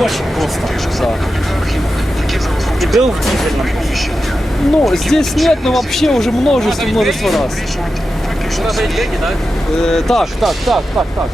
очень просто. Да. И был в дизельном. Ну, здесь нет, но вообще уже множество, множество раз. Э, так, так, так, так, так.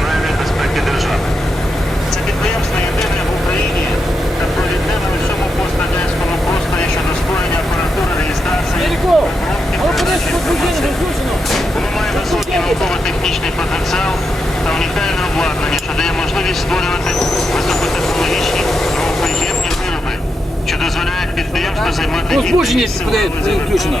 В буде галузі включено.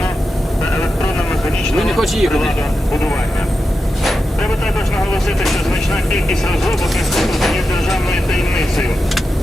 електронно-механічного не хоче їхати. будування. Треба також наголосити, що значна кількість розробок інституту є державною таємницею,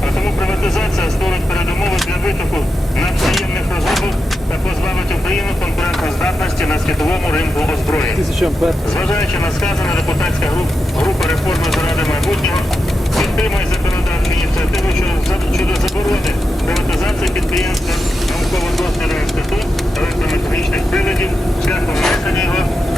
а тому приватизація створить передумови для витоку надприємних розробок та позбавить Україну конкурентоздатності на світовому ринку озброєнь. Зважаючи на сказане, депутатська група реформи заради майбутнього підтримує законодавчу ініціативу щодо, заборони приватизації підприємства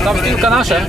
Там втілка наша?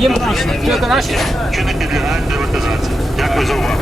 Є вказаних втілка наші? що не підлягають приватизації. Дякую за увагу.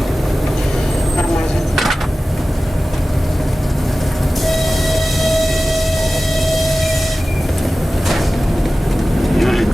Юрій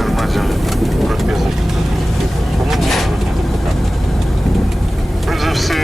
за все,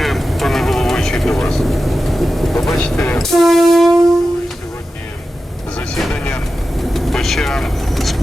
пане головуючий, до вас. Побачите, сьогодні засідання, хоча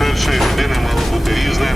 першої години мало бути різне.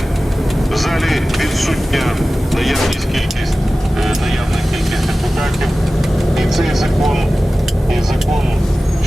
В залі відсутня наявність кількість, е, наявна кількість депутатів. І цей закон, і закон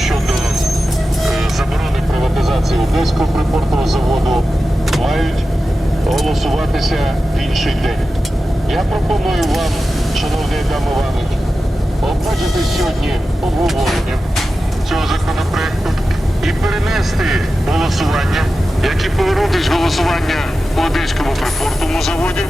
щодо е, заборони приватизації Одеського припортового заводу мають голосуватися в інший день. Я пропоную вам, шановний Адам Іванович, обмежити сьогодні обговорення цього законопроекту перенести голосування, як і повернутись голосування по Одеському припортовому заводі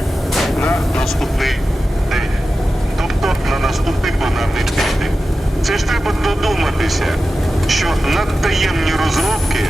на наступний день. Тобто на наступний пленарний тиждень. Це ж треба додуматися, що надтаємні розробки,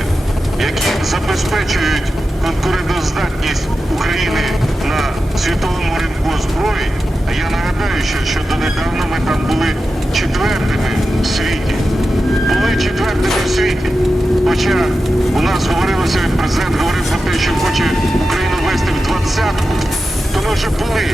які забезпечують конкурентоздатність України на світовому ринку озброєнь, а я нагадаю, що, що донедавна ми там були четвертими в світі. Були четвертими в світі. Хоча у нас говорилося, президент говорив про те, що хоче Україну ввести в двадцятку, то ми вже були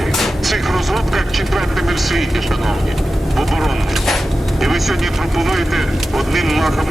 в цих розробках четвертими в світі, шановні, в оборонних. І ви сьогодні пропонуєте одним махом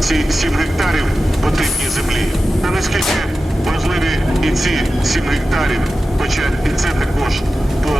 ці 7 гектарів потрібні землі. Та наскільки важливі і ці 7 гектарів, хоча і це також по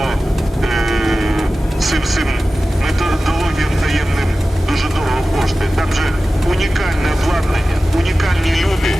унікальні люди,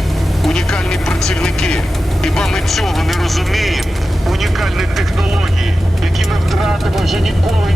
унікальні працівники. Хіба ми цього не розуміємо? Унікальні технології, які ми втратимо, вже ніколи